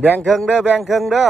แบ่งครึ่งเด้อแบ่งครึ่งเด้อ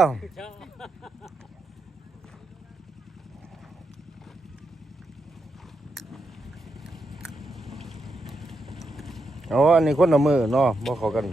โอ้อันนี้คนละมือเนาะบ่เข้ากัน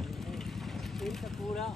ตีนตะปูแล้ว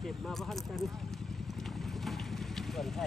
เก็บมาพันกันส่วนไข่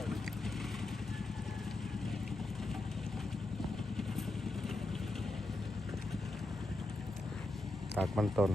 ตากมันต้น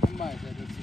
ต้นใบเสร็จสิ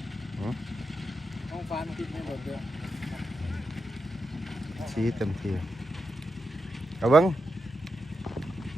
ห้องฟ้ามันคิดไม่หมดเลยชี้เต็มที่เอาเบิ้ง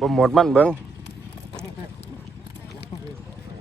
บ่หมดมันเบิ้ง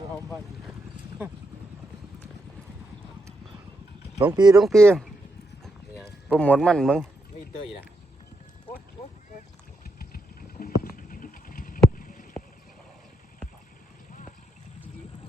ห้อ งฟ้าหลวงพี่หลวงพี่บ่หมดมันเบิ้งไม่เตยนะ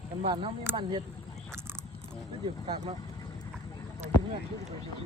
กันบ้านน้องมีมันเห็ดไม่หยุดกักเนาะเอาที่เงื่อนที่ตัวเอง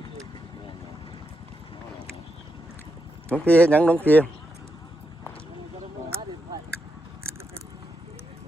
หลวงพี่เฮ็ดหยังหลวงพี่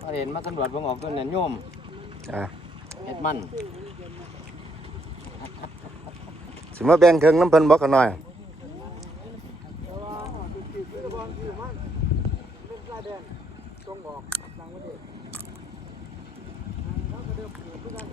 มาเห็นมาสำรวจเบิ่งออกต้นเนี่ยโยมอ่าเฮ็ดมัน สิมาแบ่งครึ่งน้ำเพิ่นบ่กันหน่อย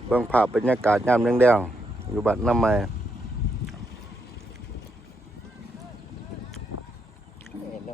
เบิ่งภาพบรรยากาศยามแดงๆอยู่บ้านน้ำใหม่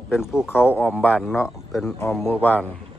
เป็นภูเขาออมบ้านเนาะเป็นออมมู่บ้าน อืม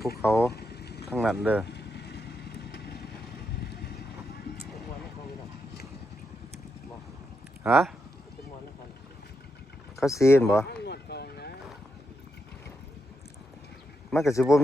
ภูเขาทั้งนั้นเด้อฮะเขาซีนบ่มันก็สิบ่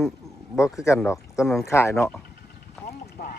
บ่คือกันดอกต้นนั้นขายเนาะหอมบา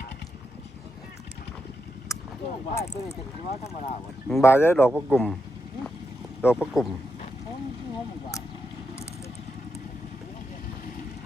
โยมว่าตัวนี้จะคิดว่าธรรมดาบ่มันบาดได้ดอกพระกลุ่มดอกพระกลุ่มหอมหอมบา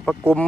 พระกลุ่ม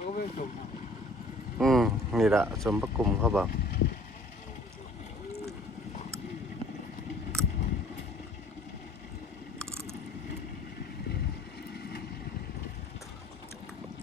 ก็เป็นจุ่มอืม นี่ละสมพระกลุ่มเขาบอก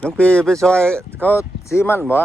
น้องพี่ไปซอยเขาสีมันบ่